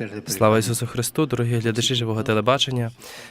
De Слава Ісусу Христу, дорогі глядачі живого телебачення.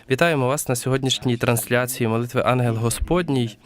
Вітаємо вас на сьогоднішній трансляції молитви Ангел Господній.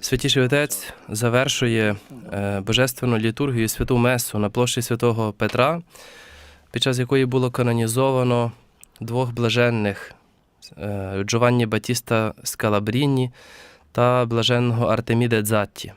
Святіший Отець завершує е, божественну літургію святу Месу на площі святого Петра, під час якої було канонізовано двох блаженних е, Джованні Батіста Скалабріні та блаженного Артеміде Дзатті.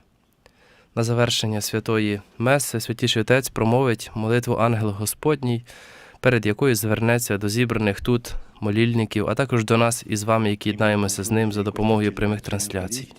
На завершення святої Меси святіший Отець промовить молитву Ангел Господній, перед якою звернеться до зібраних тут молільників, а також до нас із вами, які єднаємося з ним за допомогою прямих трансляцій.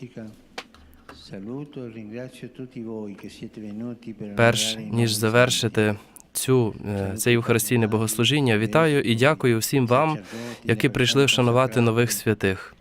Перш ніж завершити цю е, це євхаристійне богослужіння, вітаю і дякую всім вам, які прийшли вшанувати нових святих.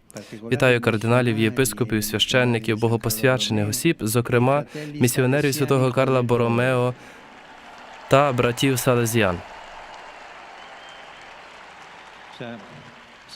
Вітаю кардиналів, єпископів, священників, богопосвячених осіб, зокрема місіонерів святого Карла Боромео та братів Салезіан. Sa-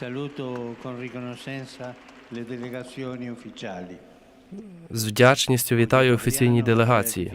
Saluto con riconoscenza le delegazioni ufficiali. З вдячністю вітаю офіційні делегації.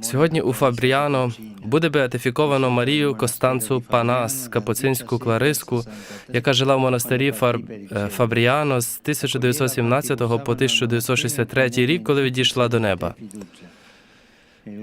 Сьогодні у Фабріано буде беатифіковано Марію Костанцу Панас, капуцинську клариску, яка жила в монастирі Фар... е, Фабріано з 1917 по 1963 рік, коли відійшла до неба.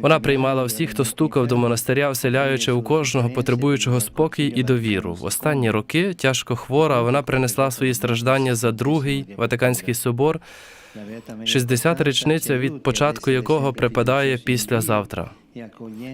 Вона приймала всіх, хто стукав до монастиря, вселяючи у кожного потребуючого спокій і довіру. В останні роки тяжко хвора, вона принесла свої страждання за другий Ватиканський собор, 60 річниця від початку якого припадає післязавтра.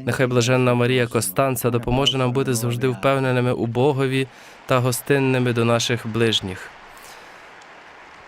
Нехай блаженна Марія Костанца допоможе нам бути завжди впевненими у Богові та гостинними до наших ближніх.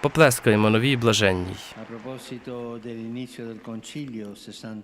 Поплескаємо новій блаженній.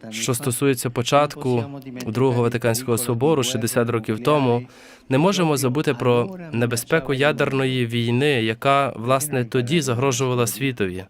Що стосується початку Другого Ватиканського собору 60 років тому, не можемо забути про небезпеку ядерної війни, яка власне тоді загрожувала світові.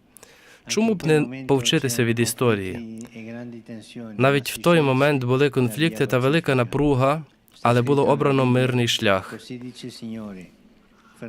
Чому б не повчитися від історії? Навіть в той момент були конфлікти та велика напруга, але було обрано мирний шлях.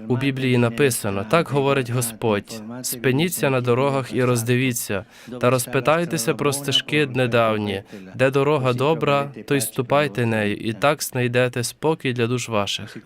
У Біблії написано: так говорить Господь: спиніться на дорогах і роздивіться, та розпитайтеся про стежки недавні, де дорога добра, то й ступайте нею, і так знайдете спокій для душ ваших.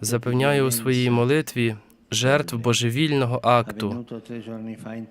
Запевняю у своїй молитві жертв божевільного акту,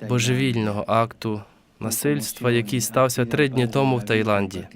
божевільного акту насильства, який стався три дні тому в Таїланді.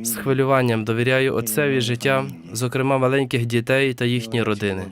З хвилюванням довіряю отцеві життя, зокрема маленьких дітей та їхні родини.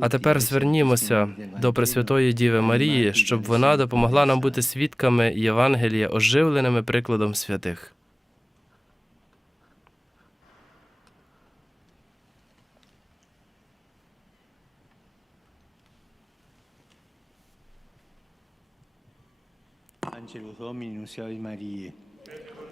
А тепер звернімося до Пресвятої Діви Марії, щоб вона допомогла нам бути свідками Євангелія, оживленими прикладом святих.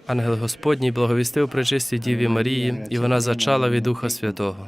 Ангел Господній благовістив пречистій Діві Марії, і вона зачала від Духа Святого.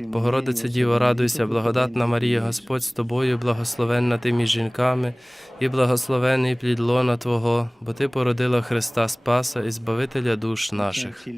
Богородице Діво, радуйся, благодатна Марія, Господь з тобою, благословенна ти між жінками, і благословений плід лона Твого, бо Ти породила Христа Спаса і Збавителя душ наших.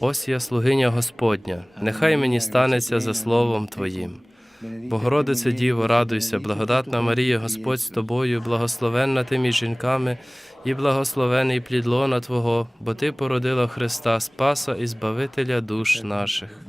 Ось я слугиня Господня, нехай мені станеться за словом Твоїм. Богородице Діво, радуйся, благодатна Марія, Господь з тобою, благословенна ти між жінками, і благословений плід лона Твого, бо Ти породила Христа Спаса і Збавителя душ наших.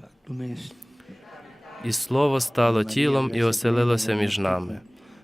І слово стало тілом і оселилося між нами.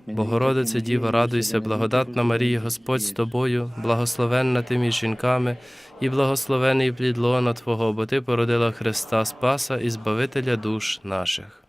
Богородице Діво, радуйся, благодатна Марія, Господь з тобою, благословенна ти між жінками, і благословений плід лона Твого, бо Ти породила Христа Спаса і Збавителя душ наших.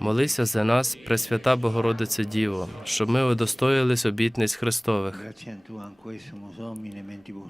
Молися за нас, Пресвята Богородице Діво, щоб ми удостоїлись обітниць Христових.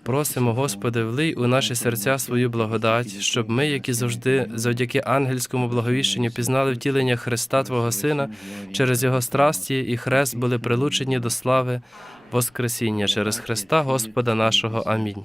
Просимо, Господи, влий у наші серця свою благодать, щоб ми, які завжди завдяки ангельському благовіщенню пізнали втілення Христа Твого Сина, через Його страсті і хрест були прилучені до слави Воскресіння через Христа Господа нашого. Амінь.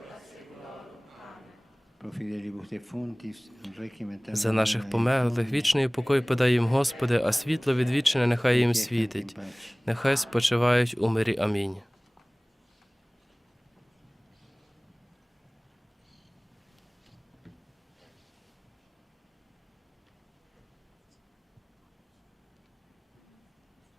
За наших померлих вічний покой подай їм, Господи, а світло відвічне нехай їм світить. Нехай спочивають у мирі. Амінь.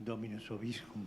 Dominus vobiscum.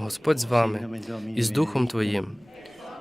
Господь з вами і з Духом Твоїм.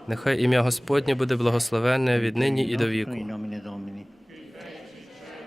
Нехай ім'я Господнє буде благословенне від нині і до віку.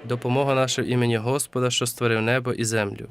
Допомога наша в імені Господа, що створив небо і землю.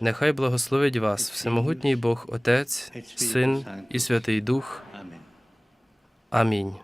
Нехай благословить вас всемогутній Бог, Отець, Син і Святий Дух. Амінь.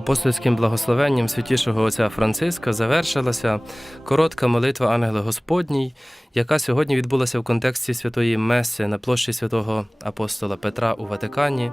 Апостольським благословенням святішого отця Франциска завершилася коротка молитва Ангела Господній, яка сьогодні відбулася в контексті святої Меси на площі святого апостола Петра у Ватикані,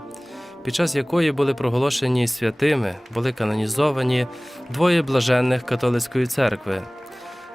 під час якої були проголошені святими, були канонізовані двоє блаженних католицької церкви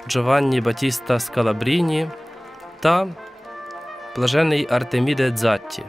Джованні Батіста Скалабріні та блажений Артеміде Дзатті.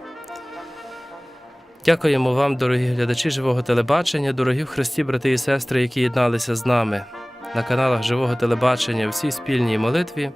Дякуємо вам, дорогі глядачі живого телебачення, дорогі в Христі, брати і сестри, які єдналися з нами на каналах живого телебачення в цій спільній молитві.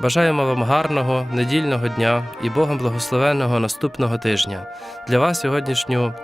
Бажаємо вам гарного недільного дня і Богом благословенного наступного тижня. Для вас сьогоднішню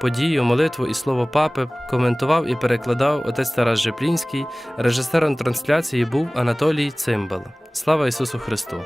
подію, молитву і слово папи коментував і перекладав отець Тарас Жеплінський. Режисером трансляції був Анатолій Цимбал. Слава Ісусу Христу!